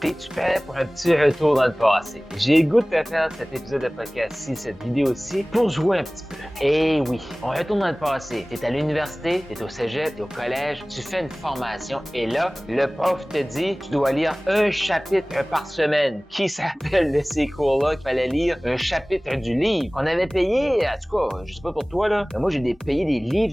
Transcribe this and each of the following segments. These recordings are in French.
T'es-tu prêt pour un petit retour dans le passé? J'ai goût de te faire cet épisode de podcast-ci, cette vidéo-ci, pour jouer un petit peu. Eh oui, on retourne dans le passé. T'es à l'université, t'es au cégep, t'es au collège, tu fais une formation, et là, le prof te dit, tu dois lire un chapitre par semaine. Qui s'appelle de ces cours-là qu'il fallait lire un chapitre du livre? Qu'on avait payé, en tout cas, je sais pas pour toi, là, mais moi, j'ai payé des livres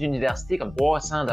d'université comme 300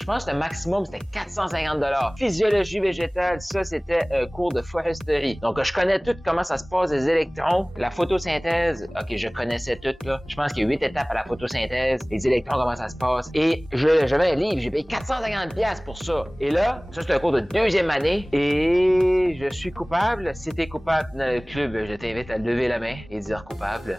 Je pense que le maximum, c'était 450 Physiologie végétale, ça, c'était un cours de foresterie. Donc, je connais tout comment ça se passe des électrons, la photosynthèse. OK, je connaissais tout, là. Je pense qu'il y a huit étapes à la photosynthèse, les électrons, comment ça se passe? Et j'avais un livre, j'ai payé 450 pièces pour ça. Et là, ça, c'est un cours de deuxième année. Et je suis coupable. Si t'es coupable dans le club, je t'invite à lever la main et dire coupable.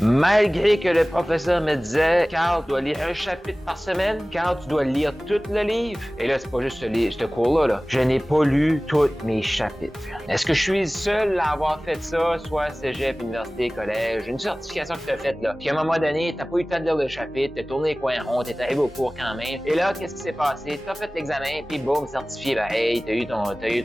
Malgré que le professeur me disait, Carl, tu dois lire un chapitre par semaine. Carl, tu dois lire tout le livre. Et là, c'est pas juste ce, ce cours-là, là. Je n'ai pas lu tous mes chapitres. Que je suis seul à avoir fait ça, soit cégep, université, collège, une certification que tu as faite là. Puis à un moment donné, t'as pas eu le temps de le chapitre, t'as tourné les coins ronds, t'es arrivé au cours quand même. Et là, qu'est-ce qui s'est passé? T'as fait l'examen, puis boum, certifié, ben hey, t'as eu ton, t'as eu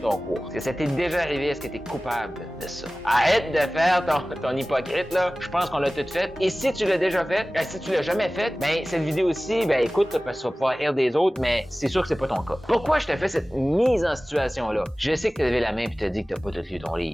ton cours. Est-ce que ça t'est déjà arrivé? Est-ce que t'es coupable de ça? Arrête de faire ton, ton hypocrite là. Je pense qu'on l'a tout fait. Et si tu l'as déjà fait, ben, si tu l'as jamais fait, ben cette vidéo aussi, ben écoute, parce que tu vas pouvoir rire des autres, mais c'est sûr que c'est pas ton cas. Pourquoi je te fais cette mise en situation là? Je sais que levé la main puis t'as dit que t'as pas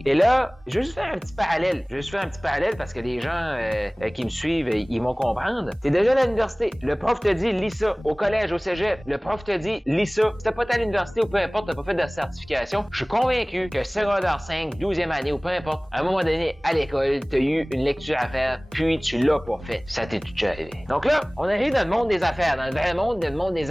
Et là, je vais juste faire un petit parallèle. Je vais juste faire un petit parallèle parce que les gens euh, euh, qui me suivent, ils vont comprendre. T'es déjà à l'université. Le prof te dit, lis ça. Au collège, au cégep, le prof te dit, lis ça. Si t'as pas été à l'université ou peu importe, t'as pas fait de certification, je suis convaincu que secondaire 5, 12e année ou peu importe, à un moment donné, à l'école, t'as eu une lecture à faire, puis tu l'as pas fait. Ça t'est tout arrivé. Donc là, on arrive dans le monde des affaires, dans le vrai monde, dans le monde des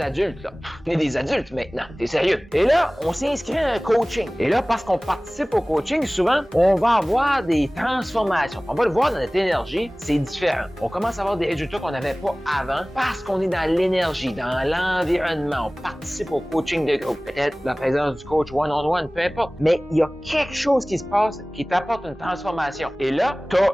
adultes, là. On est des adultes maintenant. T'es sérieux? Et là, on s'inscrit à un coaching. Et là, parce qu'on participe au coaching, souvent, on va avoir des transformations. On va le voir dans notre énergie, c'est différent. On commence à avoir des résultats qu'on n'avait pas avant parce qu'on est dans l'énergie, dans l'environnement. On participe au coaching de groupe, peut-être la présence du coach one-on-one, peu importe. Mais il y a quelque chose qui se passe qui t'apporte une transformation. Et là, tu as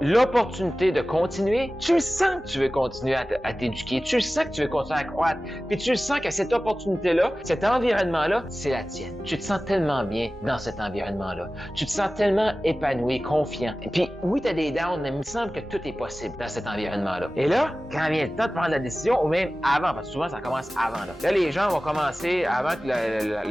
l'opportunité de continuer. Tu sens que tu veux continuer à t'éduquer. Tu sens que tu veux continuer à croître. Puis tu sens que cette opportunité-là, cet environnement-là, c'est la tienne. Tu te sens tellement bien dans cet environnement-là. Tu te sens tellement épanoui, confiant. Et puis, oui, tu as des downs, mais il me semble que tout est possible dans cet environnement-là. Et là, quand vient le temps de prendre la décision, ou même avant, parce que souvent, ça commence avant. Là, là les gens vont commencer, avant que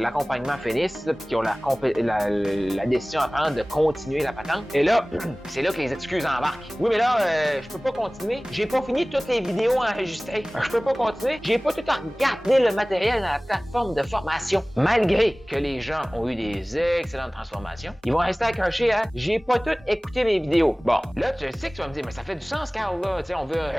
l'accompagnement finisse, puis qu'ils ont la, décision à prendre de continuer la patente. Et là, c'est là que les excuses embarquent. Oui, mais là, euh, je peux pas continuer. J'ai pas fini toutes les vidéos enregistrées. Je peux pas continuer. J'ai pas tout regardé le matériel dans la plateforme de formation. Malgré que les gens ont eu des excellentes transformations, ils vont rester accrochés à j'ai pas tout écouté mes vidéos. Bon, là, tu sais que tu vas me dire, mais ça fait du sens, Carl, là. Tu sais, on veut un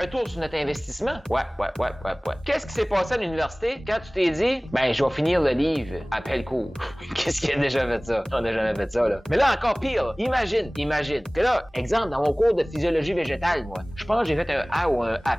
retour sur notre investissement. Ouais, ouais, ouais, ouais, ouais. Qu'est-ce qui s'est passé à l'université? Quand tu t'es dit, ben, je vais finir le livre après le cours? Qu'est-ce qui a déjà fait ça? On n'a jamais fait ça, là. Mais là, encore pire, imagine, imagine que là, exemple, dans mon cours de physiologie végétale, moi, je pense que j'ai fait un A ou un A+.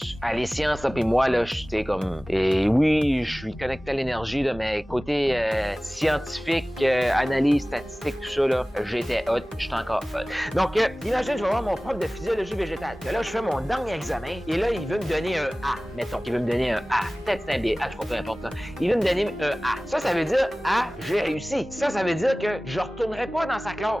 À les sciences, là, puis moi, là, je sais comme, et oui, je suis connecté à l'énergie, de mes côtés euh, scientifiques, euh, analyse statistique, tout là, j'étais hot, j'étais encore hot. Donc, euh, imagine, je vais voir mon prof de physiologie végétale. Que là, je fais mon dernier examen, et là, il veut me donner un A, mettons. Il veut me donner un A. Peut-être c'est un B, A, je crois peu importe. Il veut me donner un A. Ça, ça veut dire A, j'ai réussi. Ça, ça veut dire que je retournerai pas dans sa classe.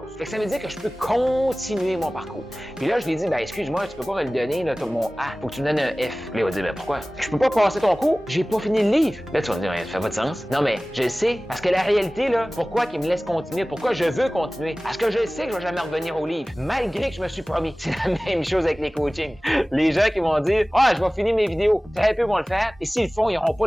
Fait que ça veut dire que je peux continuer mon parcours. Puis là, je lui ai dit, ben, excuse-moi, tu peux pas me le donner, mon A. Faut que tu me donnes un F. Là, il va dire, ben, pourquoi? Je peux pas passer ton cours, j'ai pas fini le livre. Là, tu vas me dire, ça fait pas de sens. Non, mais je sais, parce que la réalité, là, pourquoi qu'il me laisse continuer, pourquoi je veux continuer. Parce que je sais que je vais jamais revenir au livre, malgré que je me suis promis. C'est la même chose avec les coachings. Les gens qui vont dire, ah, je vais finir mes vidéos. Très peu vont le faire. Et s'ils le font, ils n'auront pas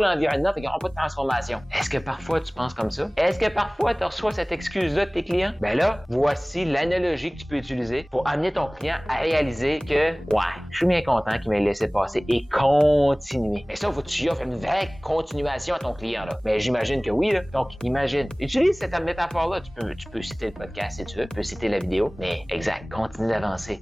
l'environnement, et ils n'auront pas de transformation. Est-ce que parfois tu penses comme ça? Est-ce que parfois tu reçois cette excuse-là de tes clients? Ben là, voici l'analogie que tu peux utiliser pour amener ton client à réaliser que, ouais, je suis bien content qu'il m'ait laissé passer et continuer. Mais ça, faut que tu offres une vraie continuation à ton client, là. Mais j'imagine que oui, là. Donc, imagine. Utilise cette métaphore-là. Tu peux, tu peux citer podcast si tu veux, tu peux citer la vidéo. Mais exact, continue d'avancer.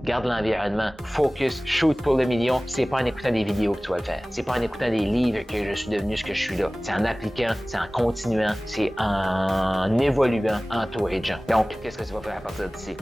Garde l'environnement. Focus, shoot pour le million. C'est pas en écoutant des vidéos que tu vas le faire. C'est pas en écoutant des livres que je suis devenu ce que je suis là. C'est en appliquant, c'est en continuant, c'est en évoluant entouré de. Donc, qu'est-ce que tu vas faire à partir d'ici?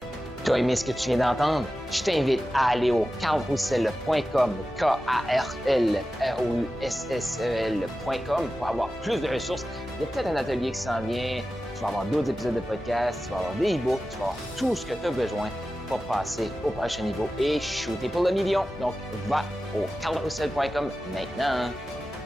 Tu as aimé ce que tu viens d'entendre? Je t'invite à aller au carlroussel.com, K-A-R-L-R-O-U-S-S-E-L.com pour avoir plus de ressources. Il y a peut-être un atelier qui s'en vient. Tu vas avoir d'autres épisodes de podcast, tu vas avoir des e-books, tu vas avoir tout ce que tu as besoin pour passer au prochain niveau et shooter pour le million. Donc, va au carlroussel.com maintenant.